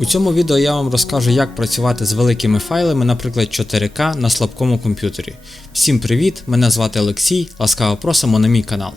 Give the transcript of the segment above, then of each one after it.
У цьому відео я вам розкажу, як працювати з великими файлами, наприклад 4К на слабкому комп'ютері. Всім привіт! Мене звати Олексій. Ласкаво просимо на мій канал.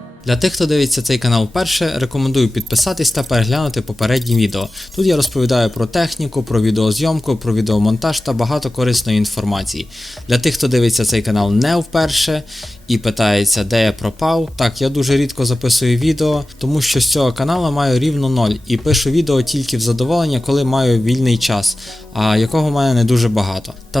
Для тих, хто дивиться цей канал вперше, рекомендую підписатись та переглянути попередні відео. Тут я розповідаю про техніку, про відеозйомку, про відеомонтаж та багато корисної інформації. Для тих, хто дивиться цей канал не вперше і питається, де я пропав. Так, я дуже рідко записую відео, тому що з цього каналу маю рівно 0 і пишу відео тільки в задоволення, коли маю вільний час, а якого в мене не дуже багато. Та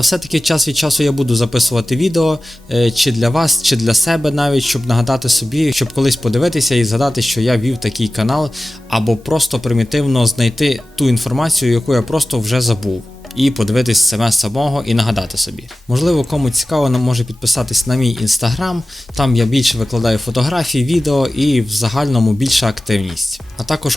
все-таки час від часу я буду записувати відео е, чи для вас, чи для себе навіть, щоб нагадати собі, щоб колись подивитися і згадати, що я вів такий канал, або просто примітивно знайти ту інформацію, яку я просто вже забув. І подивитись себе самого і нагадати собі. Можливо, кому цікаво, може підписатись на мій інстаграм, там я більше викладаю фотографії, відео і в загальному більша активність. А також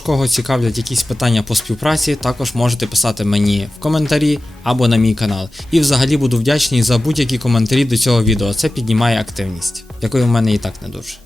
кого цікавлять якісь питання по співпраці, також можете писати мені в коментарі або на мій канал. І взагалі буду вдячний за будь-які коментарі до цього відео. Це піднімає активність, якої в мене і так не дуже.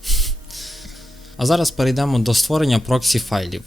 А зараз перейдемо до створення проксі файлів.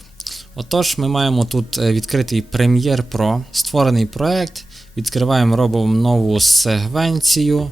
Отож, ми маємо тут е, відкритий Premiere Pro, створений проект. Відкриваємо, робимо нову сегвенцію.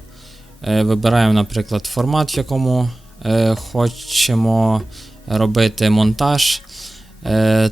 Е, Вибираємо, наприклад, формат, в якому е, хочемо робити монтаж.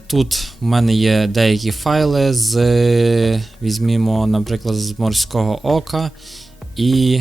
Тут в мене є деякі файли з, візьмімо, наприклад, з морського ока і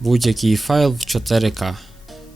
будь-який файл в 4К.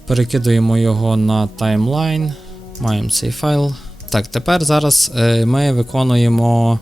Перекидуємо його на таймлайн. Маємо цей файл. Так, тепер зараз е, ми виконуємо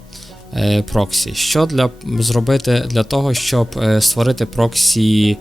е, проксі. Що для, зробити для того, щоб е, створити проксі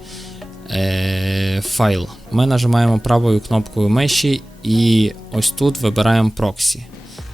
файл? Ми нажимаємо правою кнопкою миші і ось тут вибираємо проксі.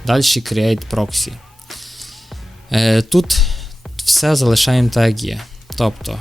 Далі Create Proxy. Тут все залишаємо так, як є. Тобто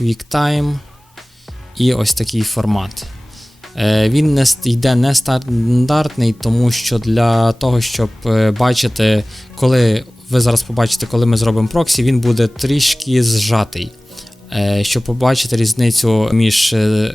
QuickTime і ось такий формат. Е, Він не йде не стандартний, тому що для того, щоб е, бачити, коли ви зараз побачите, коли ми зробимо проксі, він буде трішки зжатий. Е, Щоб побачити різницю між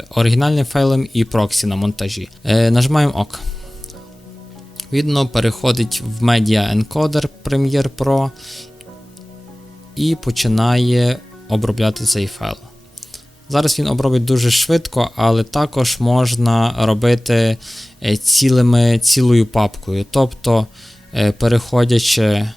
оригінальним файлом і проксі на монтажі. Нажимаємо ОК. Відно, переходить в Media Encoder Premiere Pro і починає обробляти цей файл. Зараз він обробить дуже швидко, але також можна робити е, цілими, цілою папкою. Тобто, е, переходячи.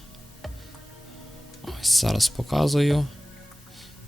Ось зараз показую.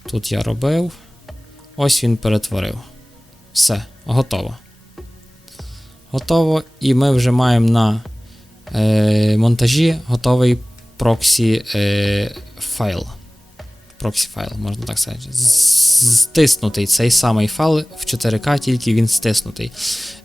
Тут я робив. Ось він перетворив. Все, готово. Готово. І ми вже маємо на е, монтажі готовий проксі е, файл. Проксі файл, можна так сказати. Стиснутий цей самий файл в 4К, тільки він стиснутий.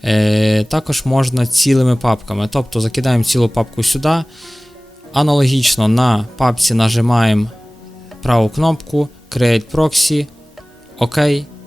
Е, також можна цілими папками. Тобто закидаємо цілу папку сюди. Аналогічно на папці нажимаємо праву кнопку Create Proxy, ОК,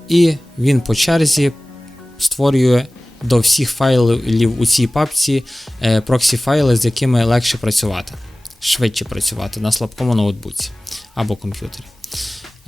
і він по черзі створює до всіх файлів у цій папці е, проксі файли, з якими легше працювати, швидше працювати на слабкому ноутбуці або комп'ютері.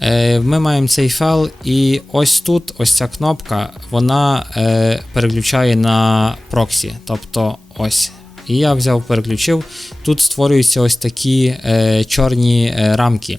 Е, Ми маємо цей файл, і ось тут, ось ця кнопка, вона е, переключає на проксі. Тобто ось. І я взяв, переключив. Тут створюються ось такі е, чорні рамки.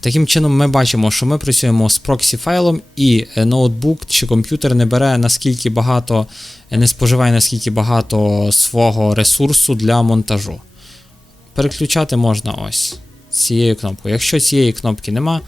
Таким чином, ми бачимо, що ми працюємо з проксі файлом, і ноутбук чи комп'ютер не бере наскільки багато, не споживає наскільки багато свого ресурсу для монтажу. Переключати можна ось цією кнопкою. Якщо цієї кнопки нема,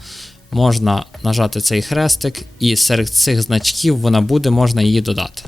можна нажати цей хрестик, і серед цих значків вона буде, можна її додати.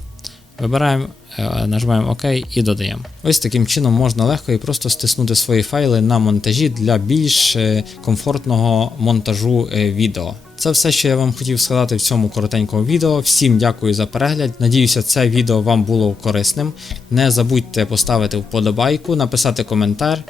Вибираємо, е, нажимаємо ОК і додаємо. Ось таким чином можна легко і просто стиснути свої файли на монтажі для більш е, комфортного монтажу е, відео. Це все, що я вам хотів сказати в цьому коротенькому відео. Всім дякую за перегляд. Надіюся, це відео вам було корисним. Не забудьте поставити вподобайку, написати коментар.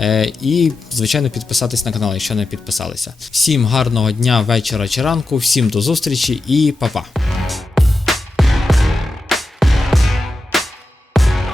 Е, І, звичайно, підписатись на канал, якщо не підписалися. Всім гарного дня, вечора чи ранку, всім до зустрічі і па-па!